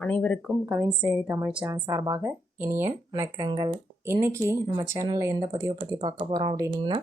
அனைவருக்கும் கவின் செயலி தமிழ் சேனல் சார்பாக இனிய வணக்கங்கள். இன்றைக்கி நம்ம சேனலில் எந்த பதிவை பற்றி பார்க்க போகிறோம் அப்படின்னிங்கன்னா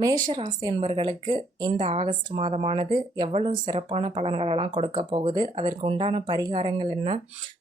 மேஷராசி என்பர்களுக்கு இந்த ஆகஸ்ட் மாதமானது எவ்வளவு சிறப்பான பலன்களெல்லாம் கொடுக்க போகுது? அதற்கு உண்டான பரிகாரங்கள் என்ன?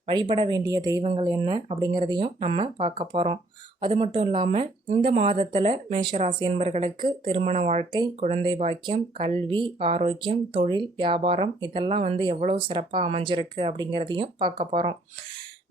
வழிபட வேண்டிய தெய்வங்கள் என்ன? அப்படிங்கிறதையும் நம்ம பார்க்க போகிறோம் அது மட்டும் இல்லாமல் இந்த மாதத்தில் மேஷராசி என்பர்களுக்கு திருமண வாழ்க்கை குழந்தை பாக்கியம் கல்வி ஆரோக்கியம் தொழில் வியாபாரம் இதெல்லாம் வந்து எவ்வளோ சிறப்பாக அமைஞ்சிருக்கு அப்படிங்கிறதையும் பார்க்க போகிறோம்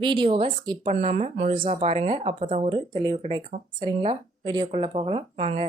வீடியோவை ஸ்கிப் பண்ணாமல் முழுசாக பாருங்கள் அப்போ தான் ஒரு தெளிவு கிடைக்கும். சரிங்களா? வீடியோக்குள்ளே போகலாம். வாங்க.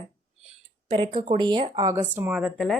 பிறக்கக்கூடிய ஆகஸ்ட் மாதத்தில்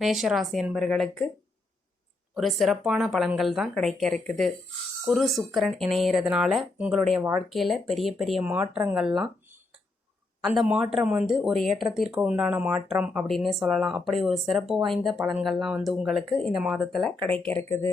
மேஷராசி என்பர்களுக்கு ஒரு சிறப்பான பலன்கள் தான் கிடைக்க இருக்குது. குரு சுக்கரன் இணையிறதுனால உங்களுடைய வாழ்க்கையில் பெரிய பெரிய மாற்றங்கள்லாம் அந்த மாற்றம் வந்து ஒரு ஏற்றத்திற்கு உண்டான மாற்றம் அப்படின்னே சொல்லலாம். அப்படி ஒரு சிறப்பு வாய்ந்த பலன்கள்லாம் வந்து உங்களுக்கு இந்த மாதத்தில் கிடைக்க இருக்குது.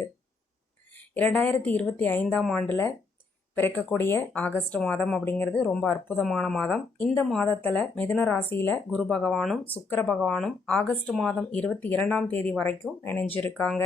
இரண்டாயிரத்தி இருபத்தி ஐந்தாம் ஆண்டில் பிறக்கக்கூடிய ஆகஸ்ட் மாதம் அப்படிங்கிறது ரொம்ப அற்புதமான மாதம். இந்த மாதத்தில் மிதுன ராசியில் குரு பகவானும் சுக்கர பகவானும் ஆகஸ்ட் மாதம் இருபத்தி இரண்டாம் தேதி வரைக்கும் இணைஞ்சிருக்காங்க.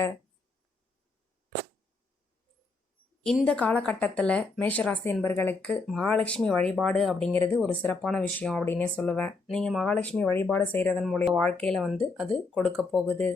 இந்த காலகட்டத்தில் மேஷராசி என்பர்களுக்கு மகாலட்சுமி வழிபாடு அப்படிங்கிறது ஒரு சிறப்பான விஷயம் அப்படின்னே சொல்லுவேன். நீங்கள் மகாலட்சுமி வழிபாடு செய்கிறதன் மூலிய வாழ்க்கையில் வந்து அது கொடுக்க போகுது.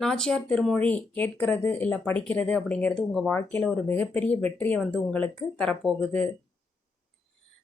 நாச்சியார் திருமொழி கேட்கிறது இல்லை படிக்கிறது அப்படிங்கிறது உங்கள் வாழ்க்கையில் ஒரு மிகப்பெரிய வெற்றியை வந்து உங்களுக்கு தரப்போகுது.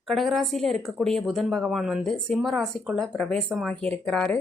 கடகராசியில் இருக்கக்கூடிய புதன் பகவான் வந்து சிம்ம ராசிக்குள்ள பிரவேசமாகி இருக்கிறாரு.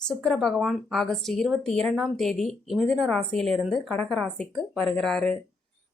சுக்கர பகவான் ஆகஸ்ட் இருபத்தி இரண்டாம் தேதி மிதுன ராசியிலிருந்து கடகராசிக்கு வருகிறாரு.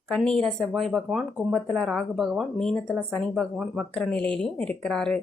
கண்ணீர செவ்வாய் பகவான் கும்பத்தில் ராகு பகவான் மீனத்தில் சனி பகவான் வக்கர நிலையிலையும் இருக்கிறாரு.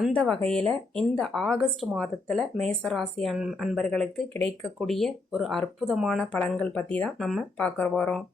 அந்த வகையில் இந்த ஆகஸ்ட் மாதத்தில் மேசராசி அன் அன்பர்களுக்கு கிடைக்கக்கூடிய ஒரு அற்புதமான பலன்கள் பற்றி தான் நம்ம பார்க்க போகிறோம்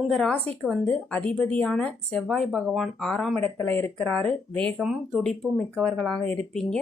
உங்கள் ராசிக்கு வந்து அதிபதியான செவ்வாய் பகவான் ஆறாம் இடத்துல இருக்கிறாரு. வேகமும் துடிப்பும் மிக்கவர்களாக இருப்பீங்க.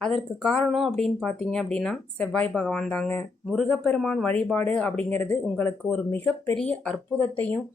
அதற்கு காரணம் அப்படின்னு பார்த்தீங்க அப்படின்னா செவ்வாய் பகவான் தாங்க. முருகப்பெருமான் வழிபாடு அப்படிங்கிறது உங்களுக்கு ஒரு மிகப்பெரிய அற்புதத்தையும்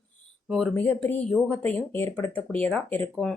ஒரு மிகப்பெரிய யோகத்தையும் ஏற்படுத்தக்கூடியதாக இருக்கும்.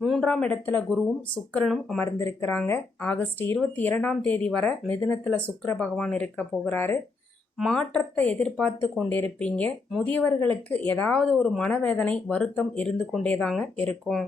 மூன்றாம் இடத்துல குருவும் சுக்கரனும் அமர்ந்திருக்கிறாங்க. ஆகஸ்ட் இருபத்தி இரண்டாம் தேதி வர மிதுனத்தில் சுக்கர பகவான் இருக்க போகிறாரு. மாற்றத்தை எதிர்பார்த்து கொண்டிருப்பீங்க. முதியவர்களுக்கு ஏதாவது ஒரு மனவேதனை வருத்தம் இருந்து கொண்டே தாங்க இருக்கும்.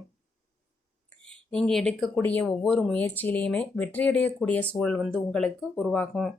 நீங்கள் எடுக்கக்கூடிய ஒவ்வொரு முயற்சியிலையுமே வெற்றியடையக்கூடிய சூழல் வந்து உங்களுக்கு உருவாகும்.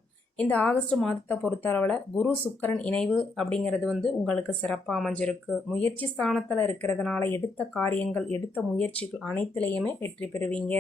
இந்த ஆகஸ்ட் மாதத்தை பொறுத்தளவில் குரு சுக்கரன் இணைவு அப்படிங்கிறது வந்து உங்களுக்கு சிறப்பாக அமைஞ்சிருக்கு. முயற்சி ஸ்தானத்தில் இருக்கிறதுனால எடுத்த காரியங்கள் எடுத்த முயற்சிகள் அனைத்துலேயுமே வெற்றி பெறுவீங்க.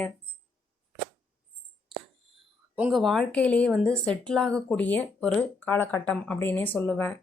உங்கள் வாழ்க்கையிலேயே வந்து செட்டில் ஆகக்கூடிய ஒரு காலகட்டம் அப்படின்னே சொல்லுவேன்.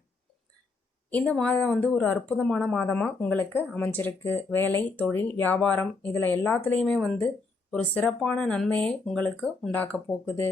இந்த மாதம் வந்து ஒரு அற்புதமான மாதமாக உங்களுக்கு அமைஞ்சிருக்கு. வேலை தொழில் வியாபாரம் இதில் எல்லாத்துலேயுமே வந்து ஒரு சிறப்பான நன்மையை உங்களுக்கு உண்டாக்க போகுது.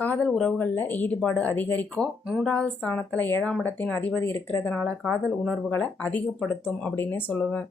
காதல் உறவுகளில் ஈடுபாடு அதிகரிக்கும். மூன்றாவது ஸ்தானத்தில் ஏழாம் இடத்தின் அதிபதி இருக்கிறதுனால காதல் உணர்வுகளை அதிகப்படுத்தும் அப்படின்னே சொல்லுவேன்.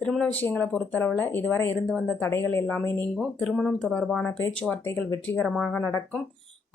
திருமண விஷயங்களை பொறுத்தளவில் இதுவரை இருந்து வந்த தடைகள் எல்லாமே நீங்கும். திருமணம் தொடர்பான பேச்சுவார்த்தைகள் வெற்றிகரமாக நடக்கும்.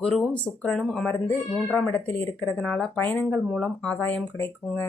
குருவும் சுக்கரனும் அமர்ந்து மூன்றாம் இடத்தில் இருக்கிறதுனால பயணங்கள் மூலம் ஆதாயம் கிடைக்குங்க.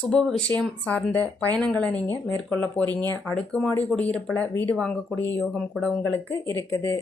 சுப விஷயம் சார்ந்த பயணங்களை நீங்கள் மேற்கொள்ள போகிறீங்க அடுக்குமாடி குடியிருப்பில் வீடு வாங்கக்கூடிய யோகம் கூட உங்களுக்கு இருக்குது.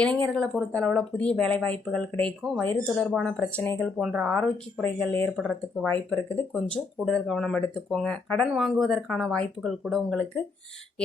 இளைஞர்களை பொறுத்தளவில் புதிய வேலை வாய்ப்புகள் கிடைக்கும். வயிறு தொடர்பான பிரச்சனைகள் போன்ற ஆரோக்கிய குறைகள் ஏற்படுறதுக்கு வாய்ப்பு இருக்குது. கொஞ்சம் கூடுதல் கவனம் எடுத்துக்கோங்க. கடன் வாங்குவதற்கான வாய்ப்புகள் கூட உங்களுக்கு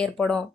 ஏற்படும்.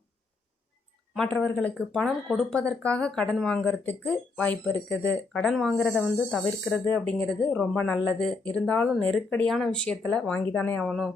மற்றவர்களுக்கு பணம் கொடுப்பதற்காக கடன் வாங்கிறதுக்கு வாய்ப்பு இருக்குது. கடன் வாங்குறத வந்து தவிர்க்கிறது அப்படிங்கிறது ரொம்ப நல்லது. இருந்தாலும் நெருக்கடியான விஷயத்தில் வாங்கி தானே ஆகணும்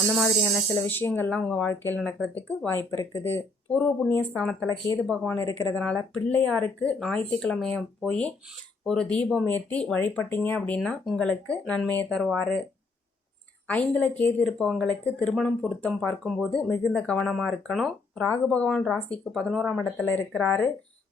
அந்த மாதிரியான சில விஷயங்கள்லாம் உங்கள் வாழ்க்கையில் நடக்கிறதுக்கு வாய்ப்பு இருக்குது. பூர்வ புண்ணிய ஸ்தானத்தில் கேது பகவான் இருக்கிறதுனால பிள்ளையாருக்கு ஞாயிற்றுக்கிழமையை போய் ஒரு தீபம் ஏற்றி வழிபட்டீங்க அப்படின்னா உங்களுக்கு நன்மையை தருவார். ஐந்தில் கேது இருப்பவங்களுக்கு திருமணம் பொருத்தம் பார்க்கும்போது மிகுந்த கவனமாக இருக்கணும். ராகு பகவான் ராசிக்கு பதினோராம் இடத்துல இருக்கிறாரு.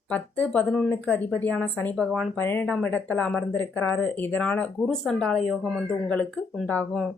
பத்து பதினொன்றுக்கு அதிபதியான சனி பகவான் பன்னிரெண்டாம் இடத்துல அமர்ந்திருக்கிறாரு. இதனால் குரு சண்டால யோகம் வந்து உங்களுக்கு உண்டாகும்.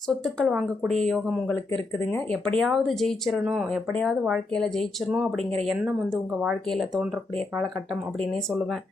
சொத்துக்கள் வாங்கக்கூடிய யோகம் உங்களுக்கு இருக்குதுங்க. எப்படியாவது ஜெயிச்சிடணும் எப்படியாவது வாழ்க்கையில் ஜெயிச்சிடணும் அப்படிங்கிற எண்ணம் வந்து உங்கள் வாழ்க்கையில் தோன்றக்கூடிய காலகட்டம் அப்படின்னே சொல்லுவேன்.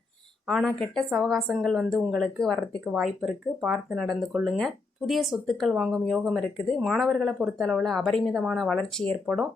ஆனால் கெட்ட சவகாசங்கள் வந்து உங்களுக்கு வர்றதுக்கு வாய்ப்பு இருக்குது பார்த்து நடந்து கொள்ளுங்கள் புதிய சொத்துக்கள் வாங்கும் யோகம் இருக்குது. மாணவர்களை பொறுத்தளவில் அபரிமிதமான வளர்ச்சி ஏற்படும்.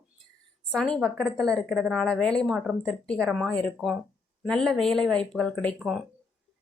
சனி வக்கரத்தில் இருக்கிறதுனால வேலை மாற்றம் திருப்திகரமாக இருக்கும். நல்ல வேலை வாய்ப்புகள் கிடைக்கும்.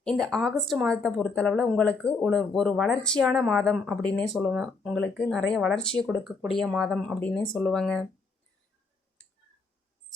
இந்த ஆகஸ்ட் மாதத்தை பொறுத்தளவில் உங்களுக்கு ஒரு ஒரு வளர்ச்சியான மாதம் அப்படின்னே சொல்லுவேன் உங்களுக்கு நிறைய வளர்ச்சியை கொடுக்கக்கூடிய மாதம் அப்படின்னே சொல்லுவாங்க.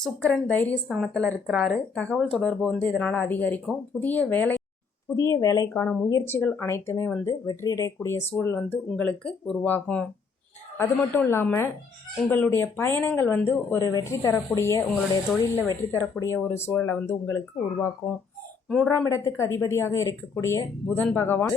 சுக்கிரன் தைரியஸ்தானத்தில் இருக்கிறாரு. தகவல் தொடர்பு வந்து இதனால் அதிகரிக்கும். புதிய வேலை புதிய வேலைக்கான முயற்சிகள் அனைத்துமே வந்து வெற்றியடையக்கூடிய சூழல் வந்து உங்களுக்கு உருவாகும். அது மட்டும் இல்லாமல் உங்களுடைய பயணங்கள் வந்து ஒரு வெற்றி தரக்கூடிய உங்களுடைய தொழிலில் வெற்றி தரக்கூடிய ஒரு சூழலை வந்து உங்களுக்கு உருவாக்கும். மூன்றாம் இடத்துக்கு அதிபதியாக இருக்கக்கூடிய புதன் பகவான்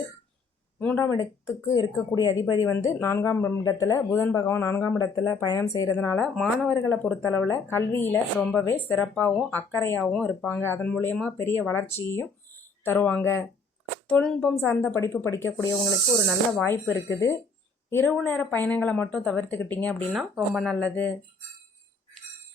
மூன்றாம் இடத்துக்கு இருக்கக்கூடிய அதிபதி வந்து நான்காம் இடத்துல புதன் பகவான் நான்காம் இடத்துல பயணம் செய்கிறதுனால மாணவர்களை பொறுத்தளவில் கல்வியில் ரொம்பவே சிறப்பாகவும் அக்கறையாகவும் இருப்பாங்க. அதன் மூலயமா பெரிய வளர்ச்சியையும் தருவாங்க. தொழில்நுட்பம் சார்ந்த படிப்பு படிக்கக்கூடியவங்களுக்கு ஒரு நல்ல வாய்ப்பு இருக்குது. இரவு நேர பயணங்களை மட்டும் தவிர்த்துக்கிட்டிங்க அப்படின்னா ரொம்ப நல்லது.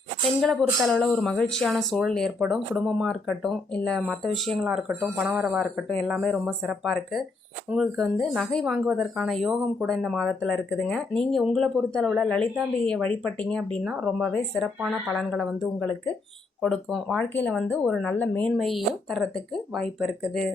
பெண்களை பொறுத்த அளவில் ஒரு மகிழ்ச்சியான சூழல் ஏற்படும். குடும்பமாக இருக்கட்டும் இல்லை மற்ற விஷயங்களாக இருக்கட்டும் பணவரவாக இருக்கட்டும் எல்லாமே ரொம்ப சிறப்பாக இருக்குது உங்களுக்கு வந்து நகை வாங்குவதற்கான யோகம் கூட இந்த மாதத்தில் இருக்குதுங்க. நீங்கள் உங்களை பொறுத்தளவில் லலிதாம்பிகையை வழிபட்டீங்க அப்படின்னா ரொம்பவே சிறப்பான பலன்களை வந்து உங்களுக்கு கொடுக்கும். வாழ்க்கையில் வந்து ஒரு நல்ல மேன்மையையும் தர்றதுக்கு வாய்ப்பு இருக்குது.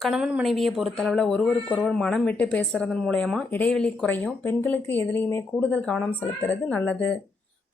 கணவன் மனைவியை பொறுத்தளவில் ஒருவருக்கொருவர் மனம் விட்டு பேசுகிறதன் மூலயமா இடைவெளி குறையும். பெண்களுக்கு எதுலேயுமே கூடுதல் கவனம் செலுத்துறது நல்லது.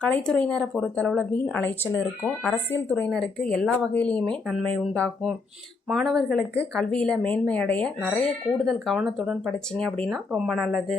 கலைத்துறையினரை பொறுத்தளவில் வீண் அலைச்சல் இருக்கும். அரசியல் துறையினருக்கு எல்லா வகையிலையுமே நன்மை உண்டாகும். மாணவர்களுக்கு கல்வியில் மேன்மை அடைய நிறைய கூடுதல் கவனத்துடன் படிச்சிங்க அப்படின்னா ரொம்ப நல்லது.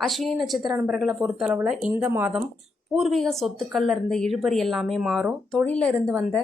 அஸ்வினி நட்சத்திர நண்பர்களை பொறுத்தளவில் இந்த மாதம் பூர்வீக சொத்துக்கள்ல இருந்த இழுபறி எல்லாமே மாறும். தொழிலில் இருந்து வந்த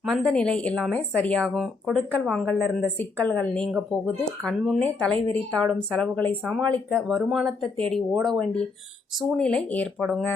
மந்த நிலை எல்லாமே சரியாகும். கொடுக்கல் வாங்கல்ல இருந்த சிக்கல்கள் நீங்க போகுது. கண்முன்னே தலை விரித்தாடும் செலவுகளை சமாளிக்க வருமானத்தை தேடி ஓட வேண்டிய சூழ்நிலை ஏற்படுங்க.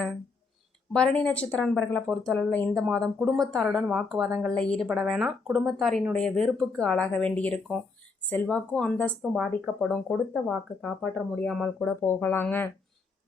பரணி நட்சத்திர நண்பர்களை பொறுத்தளவில் இந்த மாதம் குடும்பத்தாருடன் வாக்குவாதங்களில் ஈடுபட வேணாம். குடும்பத்தாரினுடைய வெறுப்புக்கு ஆளாக வேண்டியிருக்கும். செல்வாக்கும் அந்தஸ்தும் பாதிக்கப்படும். கொடுத்த வாக்கு காப்பாற்ற முடியாமல் கூட போகலாங்க.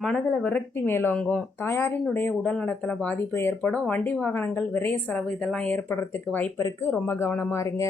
மனதில் விரக்தி மேலோங்கும். தாயாரினுடைய உடல் நலத்தில் பாதிப்பு ஏற்படும். வண்டி வாகனங்கள் விரைய செலவு இதெல்லாம் ஏற்படுறதுக்கு வாய்ப்பு இருக்குது ரொம்ப கவனமாக இருங்க.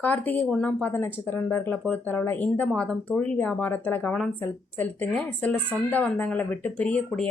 கார்த்திகை ஒன்றாம் பாத நட்சத்திர நண்பர்களை பொறுத்தளவில் இந்த மாதம் தொழில் வியாபாரத்தில் கவனம் செல் செலுத்துங்க. சில சொந்த பந்தங்களை விட்டு பிரியக்கூடிய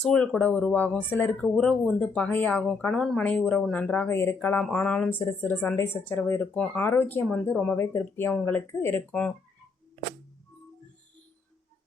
சூழல் கூட உருவாகும். சிலருக்கு உறவு வந்து பகையாகும். கணவன் மனைவி உறவு நன்றாக இருக்கலாம். ஆனாலும் சிறு சிறு சண்டை சச்சரவு இருக்கும். ஆரோக்கியம் வந்து ரொம்பவே திருப்தியாக உங்களுக்கு இருக்கும்.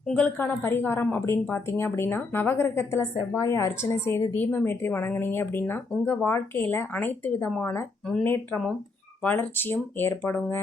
உங்களுக்கான பரிகாரம் அப்படின்னு பார்த்தீங்க அப்படின்னா நவகிரகத்தில் செவ்வாயை அர்ச்சனை செய்து தீபம் ஏற்றி வணங்குனீங்க அப்படின்னா உங்கள் வாழ்க்கையில் அனைத்து விதமான முன்னேற்றமும் வளர்ச்சியும் ஏற்படுங்க.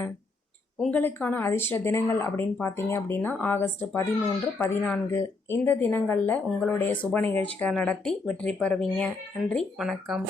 உங்களுக்கான அதிர்ஷ்ட தினங்கள் அப்படின்னு பார்த்தீங்க அப்படின்னா ஆகஸ்ட் பதிமூன்று பதினான்கு. இந்த தினங்களில் உங்களுடைய சுப நிகழ்ச்சிகளை நடத்தி வெற்றி பெறுவீங்க. நன்றி வணக்கம்.